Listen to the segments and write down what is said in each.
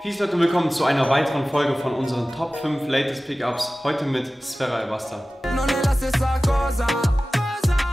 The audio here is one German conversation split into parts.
Peace Leute und willkommen zu einer weiteren Folge von unseren Top 5 Latest Pickups. Heute mit Sfera Ebasta. Non è la stessa cosa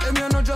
E mi hanno già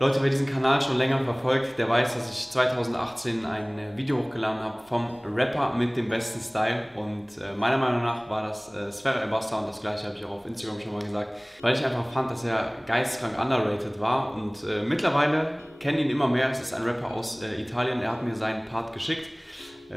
Leute, wer diesen Kanal schon länger verfolgt, der weiß, dass ich 2018 ein äh, Video hochgeladen habe vom Rapper mit dem besten Style und äh, meiner Meinung nach war das äh, Sfera Ebasta und das gleiche habe ich auch auf Instagram schon mal gesagt, weil ich einfach fand, dass er geistkrank underrated war und äh, mittlerweile kennen ihn immer mehr. Es ist ein Rapper aus Italien, er hat mir seinen Part geschickt.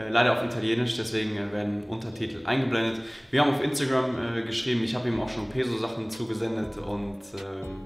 Leider auf Italienisch, deswegen werden Untertitel eingeblendet. Wir haben auf Instagram äh, geschrieben, ich habe ihm auch schon Peso-Sachen zugesendet und ähm,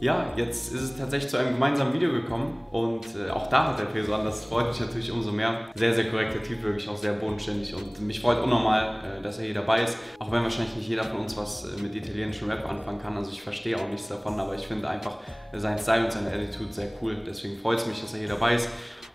ja, jetzt ist es tatsächlich zu einem gemeinsamen Video gekommen und äh, auch da hat der Peso an. Das freut mich natürlich umso mehr. Sehr, sehr korrekter Typ, wirklich auch sehr bodenständig und mich freut unnormal, äh, dass er hier dabei ist. Auch wenn wahrscheinlich nicht jeder von uns was äh, mit italienischem Rap anfangen kann. Also ich verstehe auch nichts davon, aber ich finde einfach äh, seinen Style und seine Attitude sehr cool. Deswegen freut es mich, dass er hier dabei ist.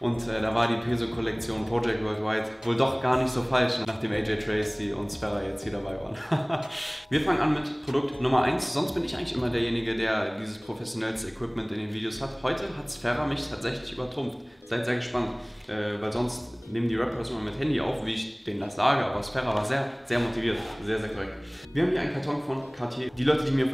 Und äh, da war die Peso-Kollektion Project Worldwide wohl doch gar nicht so falsch, nachdem AJ Tracy und Sparrow jetzt hier dabei waren. Wir fangen an mit Produkt Nummer 1. Sonst bin ich eigentlich immer derjenige, der dieses professionellste Equipment in den Videos hat. Heute hat Sfera mich tatsächlich übertrumpft. Seid sehr gespannt, äh, weil sonst nehmen die Rapper das immer mit Handy auf, wie ich denen das sage, aber Sfera war sehr, sehr motiviert, sehr, sehr korrekt. Wir haben hier einen Karton von Cartier. Die Leute, die mir auf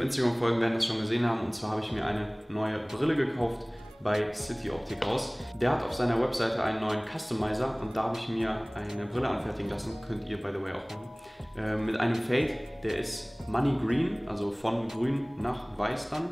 Instagram folgen, werden das schon gesehen haben und zwar habe ich mir eine neue Brille gekauft bei City Optik raus. Der hat auf seiner Webseite einen neuen Customizer und da habe ich mir eine Brille anfertigen lassen, könnt ihr by the way auch machen, äh, mit einem Fade, der ist Money Green, also von grün nach weiß dann.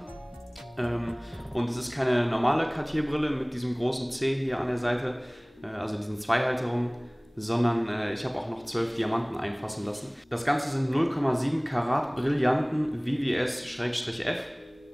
Ähm, und es ist keine normale Cartier-Brille mit diesem großen C hier an der Seite, äh, also diesen Zweihalterungen, sondern äh, ich habe auch noch 12 Diamanten einfassen lassen. Das Ganze sind 0,7 Karat Brillanten VVS-F,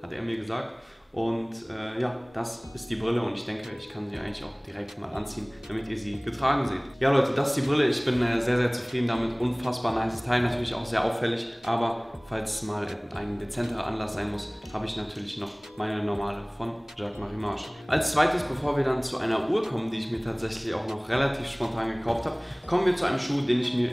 hat er mir gesagt. Und äh, ja, das ist die Brille und ich denke, ich kann sie eigentlich auch direkt mal anziehen, damit ihr sie getragen seht. Ja Leute, das ist die Brille. Ich bin äh, sehr, sehr zufrieden damit. Unfassbar nice Teil, natürlich auch sehr auffällig. Aber falls mal ein dezenterer Anlass sein muss, habe ich natürlich noch meine normale von Jacques-Marie March. Als zweites, bevor wir dann zu einer Uhr kommen, die ich mir tatsächlich auch noch relativ spontan gekauft habe, kommen wir zu einem Schuh, den ich mir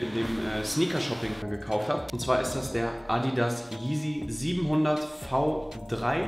in dem äh, Sneaker-Shopping gekauft habe. Und zwar ist das der Adidas Yeezy 700 V3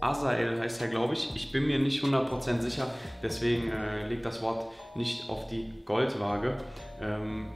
Azael heißt er, glaube ich. Ich bin mir nicht 100% sicher, deswegen äh, legt das Wort nicht auf die Goldwaage. Ähm,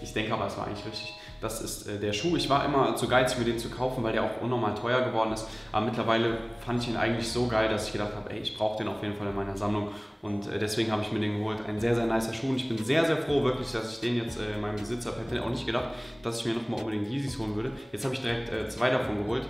ich denke aber, es war eigentlich richtig. Das ist äh, der Schuh. Ich war immer zu geizig, mir den zu kaufen, weil der auch unnormal teuer geworden ist. Aber mittlerweile fand ich ihn eigentlich so geil, dass ich gedacht habe, ey, ich brauche den auf jeden Fall in meiner Sammlung. Und äh, deswegen habe ich mir den geholt. Ein sehr, sehr nicer Schuh. Und ich bin sehr, sehr froh, wirklich, dass ich den jetzt äh, in meinem Besitz habe. Ich hätte auch nicht gedacht, dass ich mir nochmal unbedingt Yeezys holen würde. Jetzt habe ich direkt äh, zwei davon geholt.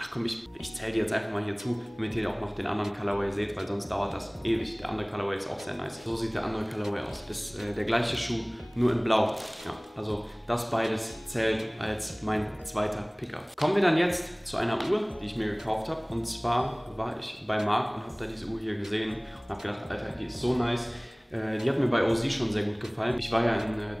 Ach komm, ich, ich zähle die jetzt einfach mal hier zu, damit ihr auch noch den anderen Colorway seht, weil sonst dauert das ewig. Der andere Colorway ist auch sehr nice. So sieht der andere Colorway aus. Ist äh, der gleiche Schuh, nur in blau. Ja, also das beides zählt als mein zweiter Pickup. Kommen wir dann jetzt zu einer Uhr, die ich mir gekauft habe. Und zwar war ich bei Marc und habe da diese Uhr hier gesehen und habe gedacht, Alter, die ist so nice. Äh, die hat mir bei OZ schon sehr gut gefallen. Ich war ja in äh,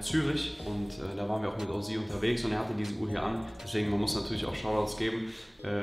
Zürich und äh, da waren wir auch mit OZ unterwegs und er hatte diese Uhr hier an. Deswegen, man muss natürlich auch Shoutouts geben.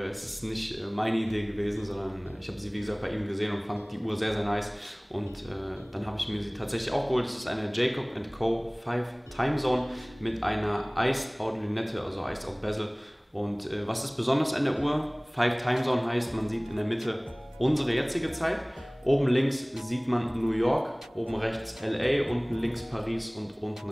Es ist nicht meine Idee gewesen, sondern ich habe sie wie gesagt bei ihm gesehen und fand die Uhr sehr, sehr nice. Und dann habe ich mir sie tatsächlich auch geholt. Es ist eine Jacob Co. 5 Time Zone mit einer Iced Out Lunette, also Iced Out Bezel. Und was ist besonders an der Uhr? 5 Time Zone heißt, man sieht in der Mitte unsere jetzige Zeit Oben links sieht man New York, oben rechts LA, unten links Paris und unten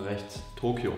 rechts Tokio.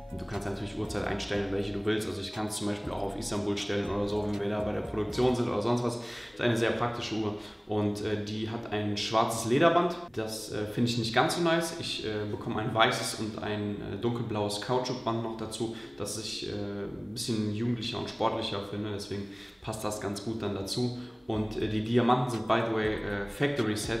Du kannst natürlich Uhrzeit einstellen, welche du willst. Also ich kann es zum Beispiel auch auf Istanbul stellen oder so, wenn wir da bei der Produktion sind oder sonst was. Das ist eine sehr praktische Uhr und äh, die hat ein schwarzes Lederband. Das äh, finde ich nicht ganz so nice. Ich äh, bekomme ein weißes und ein äh, dunkelblaues Kautschukband noch dazu, das ich äh, ein bisschen jugendlicher und sportlicher finde. Deswegen passt das ganz gut dann dazu. Und äh, die Diamanten sind by the way Factory Set,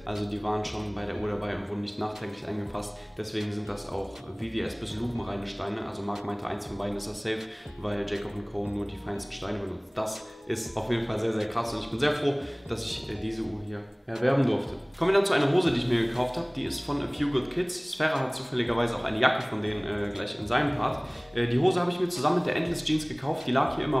also die waren schon bei der Uhr dabei und wurden nicht nachträglich eingefasst. Deswegen sind das auch VVS bis lupenreine Steine. Also Marc meinte, eins von beiden ist das safe, weil Jacob Co. nur die feinsten Steine benutzt. Das ist auf jeden Fall sehr, sehr krass und ich bin sehr froh, dass ich diese Uhr hier erwerben durfte. Kommen wir dann zu einer Hose, die ich mir gekauft habe. Die ist von A Few Good Kids. Sfera hat zufälligerweise auch eine Jacke von denen äh, gleich in seinem Part. Äh, die Hose habe ich mir zusammen mit der Endless Jeans gekauft. Die lag hier immer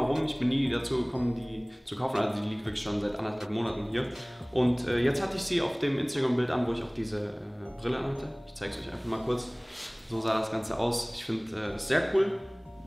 rum. Ich bin nie dazu gekommen, die zu kaufen. Also die liegt wirklich schon seit anderthalb Monaten hier. Und äh, jetzt hatte ich sie auf dem Instagram-Bild an, wo ich auch diese äh, Brille anhatte. Ich zeige es euch einfach mal kurz. So sah das Ganze aus. Ich finde es äh, sehr cool.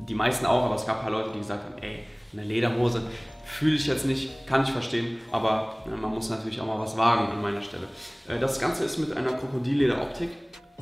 Die meisten auch, aber es gab ein paar Leute, die gesagt haben, ey, eine Lederhose Fühle ich jetzt nicht, kann ich verstehen, aber äh, man muss natürlich auch mal was wagen an meiner Stelle. Äh, das Ganze ist mit einer Krokodilleder-Optik.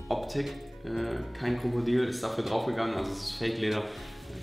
Optik, äh, kein Krokodil ist dafür draufgegangen, also es ist Fake-Leder,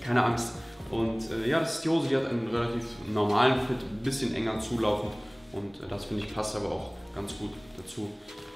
keine Angst. Und ja, das ist die Hose, die hat einen relativ normalen Fit, ein bisschen enger zulaufend und das finde ich passt aber auch ganz gut dazu.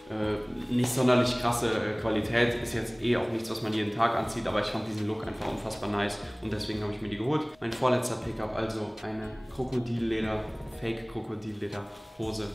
Äh, nicht sonderlich krasse äh, Qualität, ist jetzt eh auch nichts, was man jeden Tag anzieht, aber ich fand diesen Look einfach unfassbar nice und deswegen habe ich mir die geholt. Mein vorletzter Pickup, also eine Krokodilleder, Fake Krokodilleder Hose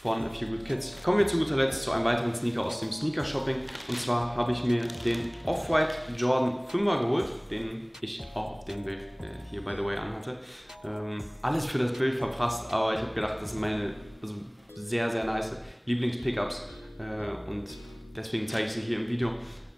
von A Few Good Kids. Kommen wir zu guter Letzt zu einem weiteren Sneaker aus dem Sneaker Shopping. Und zwar habe ich mir den Off-White Jordan 5er geholt, den ich auch auf dem Bild äh, hier by the way anhatte. Ähm, alles für das Bild verprasst, aber ich habe gedacht, das sind meine also sehr, sehr nice Lieblings-Pickups äh, und deswegen zeige ich sie hier im Video.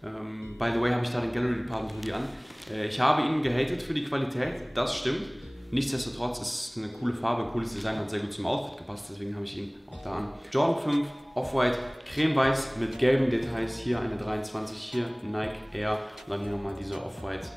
Ähm, by the way habe ich da den Gallery Department Hoodie an. Äh, ich habe ihn gehatet für die Qualität, das stimmt. Nichtsdestotrotz ist es eine coole Farbe, cooles Design, hat sehr gut zum Outfit gepasst, deswegen habe ich ihn auch da an. Jordan 5, Off-White, cremeweiß mit gelben Details. Hier eine 23, hier Nike Air und dann hier nochmal diese Off-White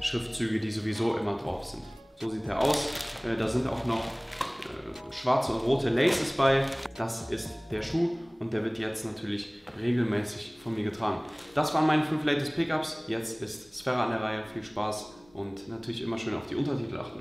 Schriftzüge, die sowieso immer drauf sind. So sieht er aus. Äh, da sind auch noch äh, schwarze und rote Laces bei. Das ist der Schuh und der wird jetzt natürlich regelmäßig von mir getragen. Das waren meine fünf latest Pickups. Jetzt ist Sphäre an der Reihe. Viel Spaß und natürlich immer schön auf die Untertitel achten.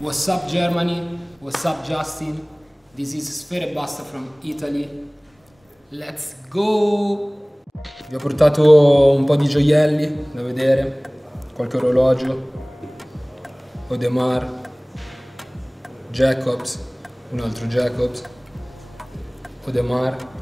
What's up Germany? What's up Justin? This is Sfere Basta from Italy. Let's go! Vi ho portato un po' di gioielli da vedere, qualche orologio, Odemar, Jacobs, un altro Jacobs, Odemar.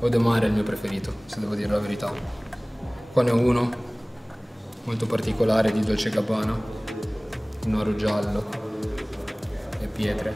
Odemar è il mio preferito, se devo dire la verità. Qua ne ho uno molto particolare di Dolce Gabbana in oro giallo e pietre.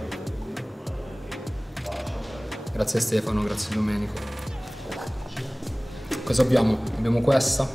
Grazie Stefano, grazie Domenico. Cosa abbiamo? Abbiamo questa.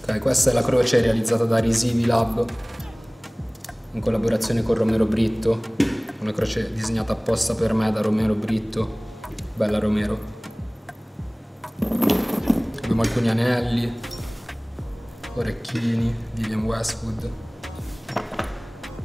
Ok, questa è la croce realizzata da Risivi Lab in collaborazione con Romero Britto, una croce disegnata apposta per me da Romero Britto. Bella Romero. Abbiamo alcuni anelli, orecchini, Vivian Westwood,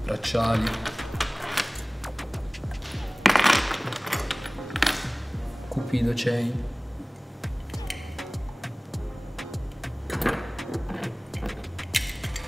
bracciali, Cupido Chain,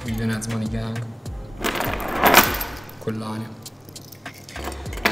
Millionaire's Money Gang, collane.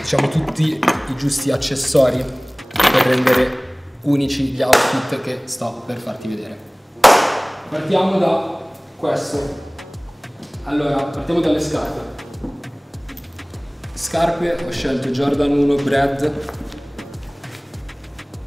Diciamo tutti i giusti accessori per rendere unici gli outfit che sto per farti vedere. Partiamo da questo. Allora, partiamo dalle scarpe. Scarpe ho scelto Jordan 1 Bread.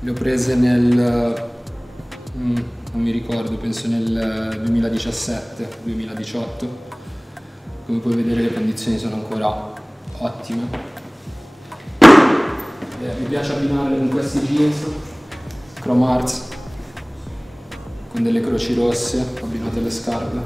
Le ho prese nel... Mm, non mi ricordo, penso nel 2017-2018. Come puoi vedere le condizioni sono ancora ottime. Eh, mi piace abbinarle con questi jeans, Chrome Arts con delle croci rosse abbinate alle scarpe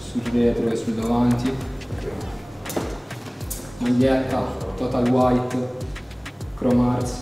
sul retro e sul davanti. Maglietta total white chrome arts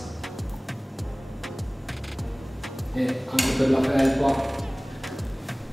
e anche per la felpa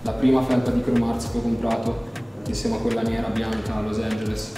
la prima felpa di chrome arts che ho comprato insieme a quella nera bianca a Los Angeles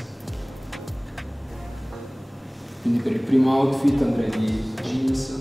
quindi per il primo outfit andrei di jeans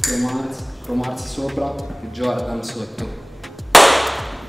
chrome arts Cromarsi sopra e Jordan sotto.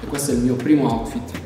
E questo è il mio primo outfit.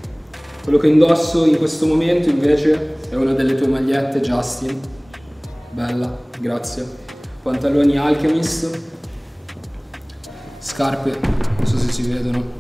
Quello che indosso in questo momento invece è una delle tue magliette, Justin. Bella, grazie. Pantaloni Alchemist. Scarpe, non so se si vedono.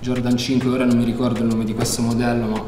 Jordan 5, ora non mi ricordo il nome di questo modello, ma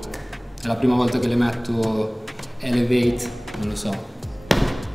è la prima volta che le metto Elevate, non lo so.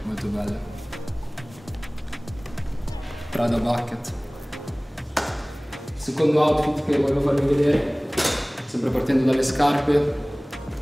Molto belle. Prada Bucket. Secondo outfit che voglio farvi vedere, sempre partendo dalle scarpe,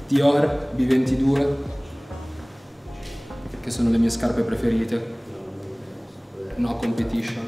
Dior B22, che sono le mie scarpe preferite, no competition.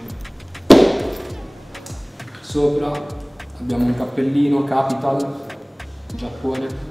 Sopra abbiamo un cappellino Capital, Giappone,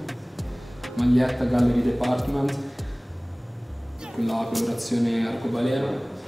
maglietta Gallery Department, con la colorazione arcobaleno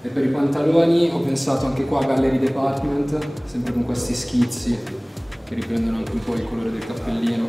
e per i pantaloni ho pensato anche qua a Gallery Department, sempre con questi schizzi che riprendono anche un po' il colore del cappellino.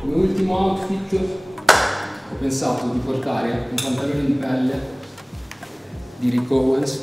Come ultimo outfit ho pensato di portare un pantalone di pelle di Rick Owens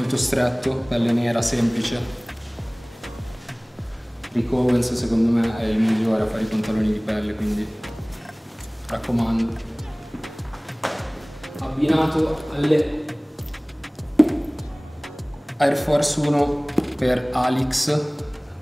molto stretto, pelle nera, semplice. Rick Owens secondo me è il migliore a fare i pantaloni di pelle, quindi raccomando. Abbinato alle Air Force 1 per Alix,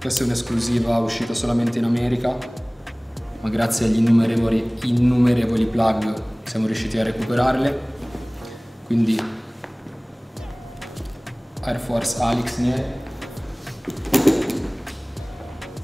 questa è un'esclusiva uscita solamente in America, ma grazie agli innumerevoli, innumerevoli plug siamo riusciti a recuperarle. Quindi Air Force Alix nere.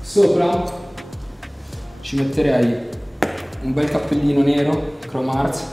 Sopra ci metterei un bel cappellino nero, Chrome Arts,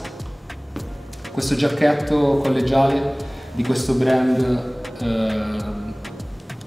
questo giacchetto collegiale di questo brand eh,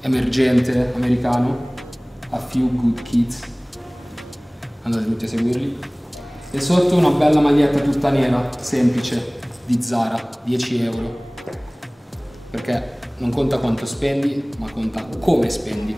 emergente americano, A Few Good Kids, andate tutti a seguirli, e sotto una bella maglietta tutta nera, semplice, di Zara, 10 euro, perché non conta quanto spendi, ma conta come spendi.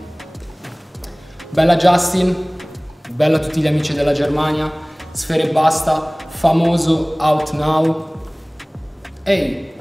Bella Justin, bella a tutti gli amici della Germania, Sfere Basta, famoso Out Now. Ey!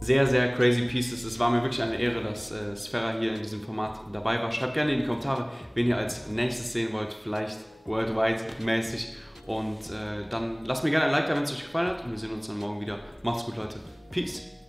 Sehr, sehr crazy pieces. Es war mir wirklich eine Ehre, dass äh, Sphera hier in diesem Format dabei war. Schreibt gerne in die Kommentare, wen ihr als nächstes sehen wollt, vielleicht worldwide mäßig. Und äh, dann lasst mir gerne ein Like da, wenn es euch gefallen hat. Und wir sehen uns dann morgen wieder. Macht's gut, Leute. Peace.